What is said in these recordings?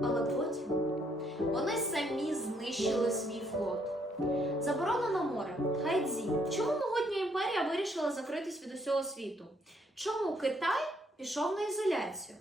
Але потім вони самі знищили свій флот. Заборона на море. Гайдзі. Чому могутня імперія вирішила закритись від усього світу? Чому Китай пішов на ізоляцію?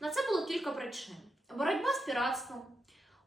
На це було кілька причин: боротьба з піратством.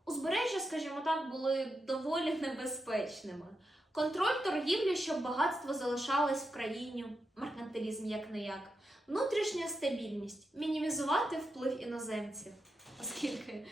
Узбережжя, скажімо так, були доволі небезпечними. Контроль торгівлі, щоб багатство залишалось в країні, меркантилізм як не як, внутрішня стабільність, мінімізувати вплив іноземців, оскільки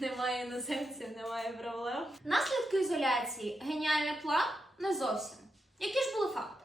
немає іноземців, немає проблем. Наслідки ізоляції, геніальний план не зовсім. Які ж були факти?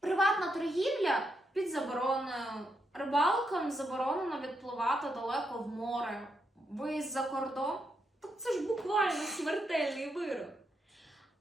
Приватна торгівля під забороною, рибалкам заборонено відпливати далеко в море, виїзд за кордон. Так це ж буквально смертельний вирок.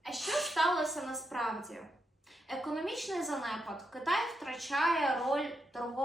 А що сталося насправді? Економічний занепад. Китай втрачає роль торгового